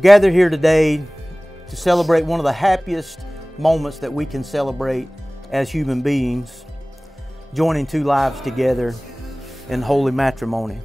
gathered here today to celebrate one of the happiest moments that we can celebrate as human beings, joining two lives together in holy matrimony.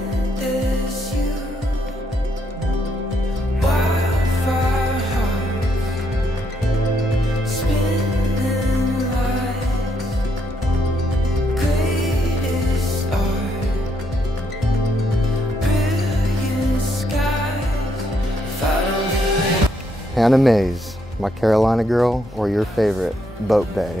Hannah Mays, my Carolina girl, or your favorite, Boat Bay.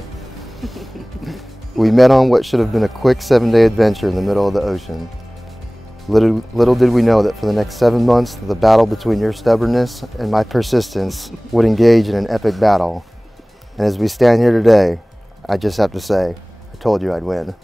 we met on what should have been a quick seven day adventure in the middle of the ocean. Little, little did we know that for the next seven months, the battle between your stubbornness and my persistence would engage in an epic battle. And as we stand here today, I just have to say, I told you I'd win.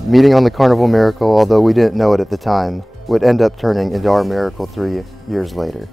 Meeting on the Carnival Miracle, although we didn't know it at the time, would end up turning into our miracle three years later.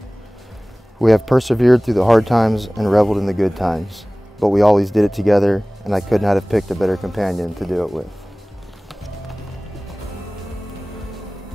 We have persevered through the hard times and reveled in the good times, but we always did it together, and I could not have picked a better companion to do it with.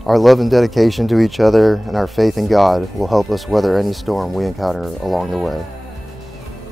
Our love and dedication to each other and our faith in God will help us weather any storm we encounter along the way.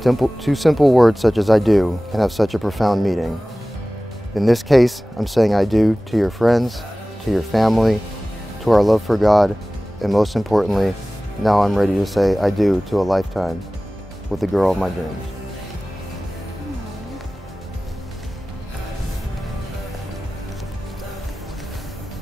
Simple, two simple words such as I do can have such a profound meaning. In this case, I'm saying I do to your friends, to your family, to our love for God, and most importantly, now I'm ready to say I do to a lifetime with the girl of my dreams.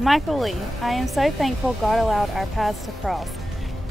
Michael Lee, I am so thankful God allowed our paths to cross.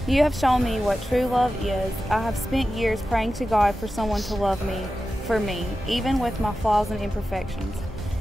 You have shown me what true love is. I have spent years praying to God for someone to love me, for me, even with my flaws and imperfections.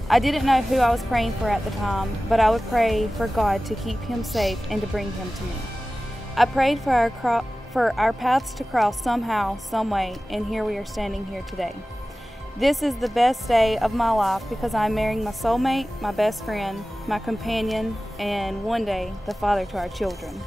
I didn't know who I was praying for at the time, but I would pray for God to keep him safe and to bring him to me. I prayed for our cro- for our paths to cross somehow, some way, and here we are standing here today. This is the best day of my life because I'm marrying my soulmate, my best friend, my companion, and one day the father to our children.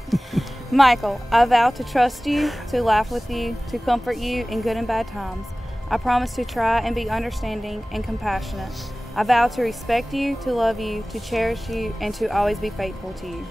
Michael, I vow to trust you, to laugh with you, to comfort you in good and bad times. I promise to try and be understanding and compassionate. I vow to respect you, to love you, to cherish you, and to always be faithful to you.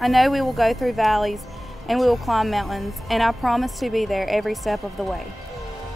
I know we will go through valleys and we will climb mountains, and I promise to be there every step of the way.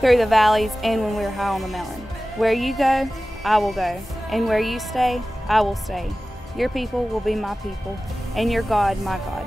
Through the valleys and when we're high on the mountain. Where you go, I will go, and where you stay, I will stay. Your people will be my people, and your God, my God.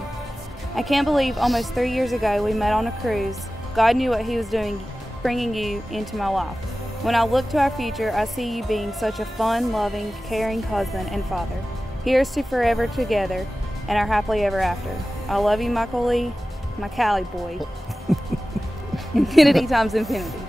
I can't believe almost three years ago we met on a cruise. God knew what He was doing, bringing you into my life. When I look to our future, I see you being such a fun, loving, caring husband and father. Here's to forever together and our happily ever after. I love you, Michael Lee, my Cali boy. infinity times infinity.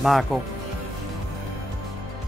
Michael,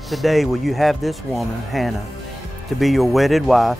today will you have this woman, Hannah, to be your wedded wife?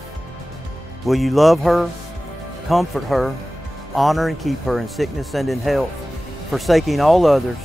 Will you love her, comfort her, honor and keep her in sickness and in health, forsaking all others?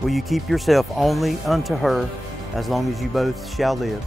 Will you keep yourself only unto her as long as you both shall live?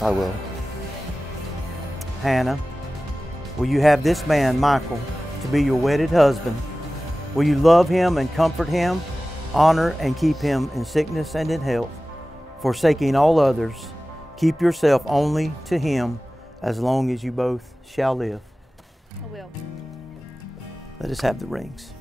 I will. Hannah, will you have this man, Michael, to be your wedded husband? Will you love him and comfort him, honor and keep him in sickness and in health, forsaking all others? Keep yourself only to him as long as you both shall live. I will. Let us have the rings.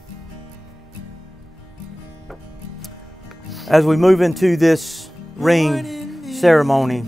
As we move into this ring ceremony,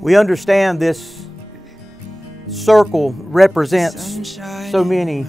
we understand this circle represents so many,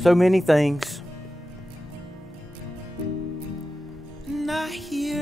so many things.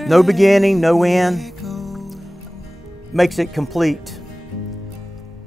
No beginning, no end makes it complete.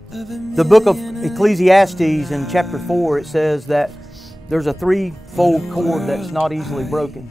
The book of Ecclesiastes in chapter 4, it says that there's a threefold cord that's not easily broken.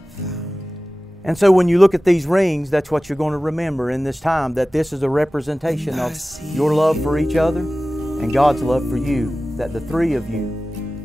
And so when you look at these rings, that's what you're going to remember in this time that this is a representation of your love for each other and God's love for you, that the three of you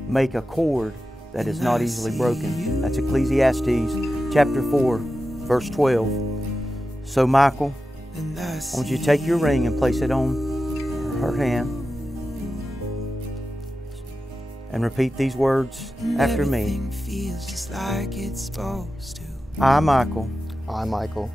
make a cord that is not easily broken. That's Ecclesiastes chapter 4, verse 12. So, Michael, I want you to take your ring and place it on her hand. And repeat these words after me. Everything feels just like it's supposed to. I, Michael, I, Michael,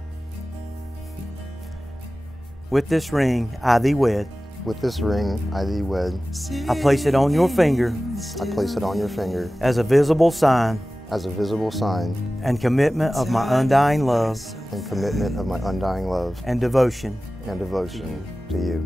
with this ring I thee wed. with this ring I thee wed. I place it on your finger I place it on your finger as a visible sign as a visible sign and commitment of my undying love and commitment of my undying love and devotion. and devotion to you.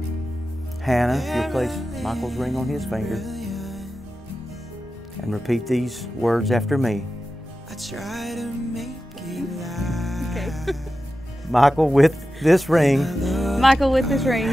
Hannah, you'll place Michael's ring on his finger and repeat these words after me. I try to make it right. Michael, with this ring Michael, with this ring,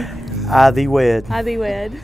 I thee wed. I thee wed.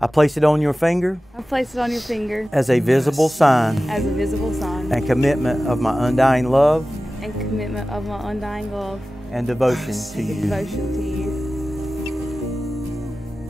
I place it on your finger I place it on your finger as a visible sign as a visible sign and commitment of my undying love and commitment of my undying love and devotion to and you. devotion to you.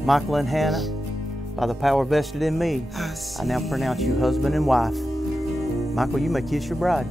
Michael and Hannah, by the power vested in me, I I now pronounce you husband and wife. Michael, you may kiss your bride.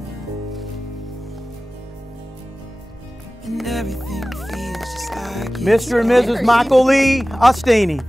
and everything feels just like Mr. and Mrs. Michael Lee Ostini.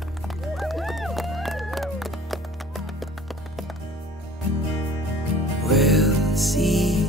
We'll see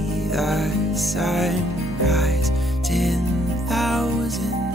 sunrise ten thousand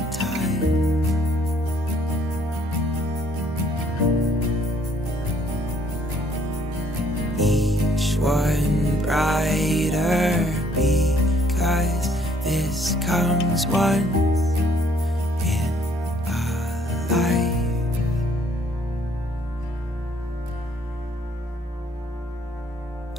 this comes once in a life.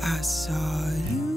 I saw you.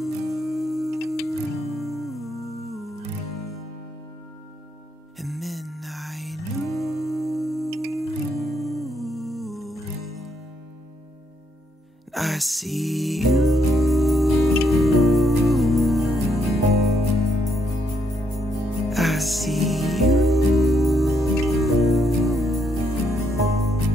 And then I knew. I see you.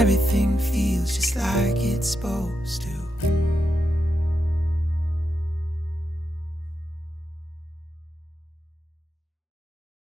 Everything feels just like it's supposed to.